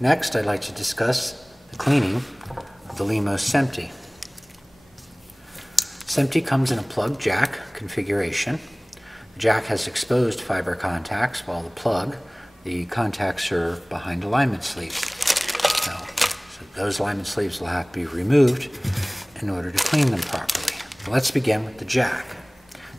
Next, I'd like to discuss the cleaning of the Lemo SMPTE. SMPTE comes in a plug jack configuration. The jack has exposed fiber contacts while the plug, the contacts are behind alignment sleeves. So, so those alignment sleeves will have to be removed in order to clean them properly. Let's begin with the jack.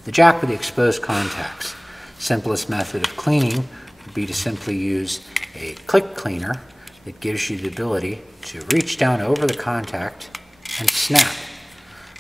The jack with the exposed contacts. Simplest method of cleaning would be to simply use a click cleaner that gives you the ability to reach down over the contact and snap.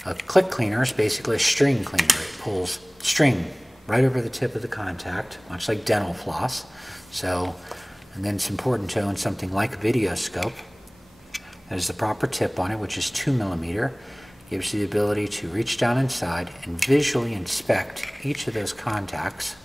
A click cleaner is basically a string cleaner. It pulls string right over the tip of the contact, much like dental floss. So, and then it's important to own something like a video scope. That is the proper tip on it, which is two millimeter. Gives you the ability to reach down inside and visually inspect each of those contacts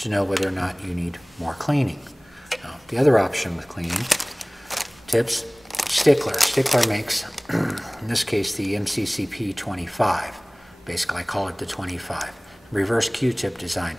to know whether or not you need more cleaning. Now, the other option with cleaning tips, Stickler. Stickler makes, in this case, the MCCP 25. Basically, I call it the 25. Reverse Q-tip design.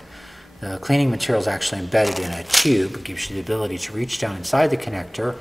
The cleaning material is actually embedded in a tube. It gives you the ability to reach down inside the connector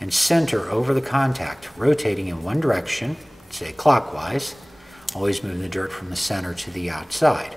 and center over the contact, rotating in one direction, say clockwise, always moving the dirt from the center to the outside.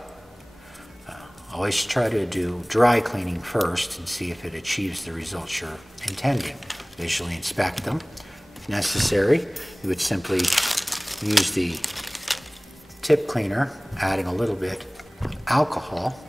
Always try to do dry cleaning first and see if it achieves the results you're intending. Visually inspect them. If necessary, you would simply use the tip cleaner, adding a little bit of alcohol,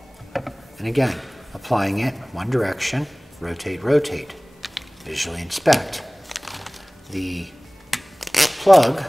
and again, applying it one direction, rotate, rotate. Visually inspect. The plug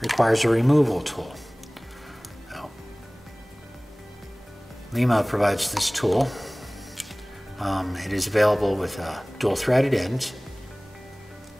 requires a removal tool. Lemo provides this tool. Um, it is available with a dual threaded ends.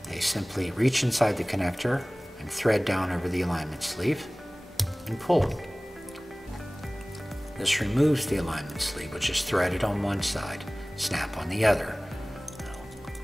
They simply reach inside the connector and thread down over the alignment sleeve and pull. This removes the alignment sleeve, which is threaded on one side, snap on the other.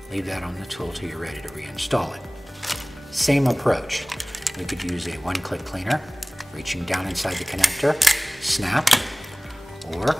Leave that on the tool till you're ready to reinstall it. Same approach. We could use a one-click cleaner, reaching down inside the connector, snap, or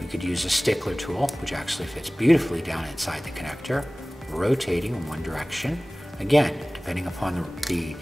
we could use a stickler tool, which actually fits beautifully down inside the connector, rotating in one direction. Again, depending upon the, the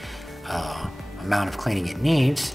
uh, amount of cleaning it needs,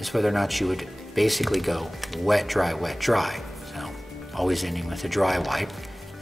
is whether or not you would basically go wet, dry, wet, dry. So always ending with a dry wipe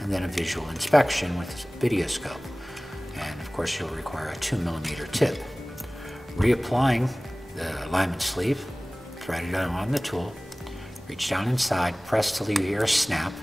and then a visual inspection with a video scope. And of course you'll require a two millimeter tip. Reapplying the alignment sleeve, thread it on the tool, Reach down inside, press till you hear a snap.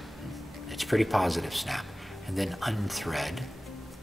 It's pretty positive snap. And then unthread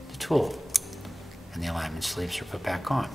the tool. And the alignment sleeves are put back on.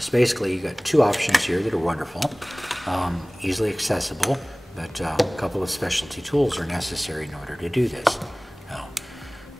So, basically you got two options here that are wonderful, um, easily accessible, but uh, a couple of specialty tools are necessary in order to do this. Now,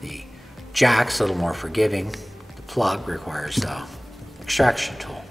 the jack's a little more forgiving. The plug requires the extraction tool.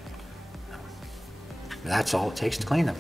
That's all it takes to clean them.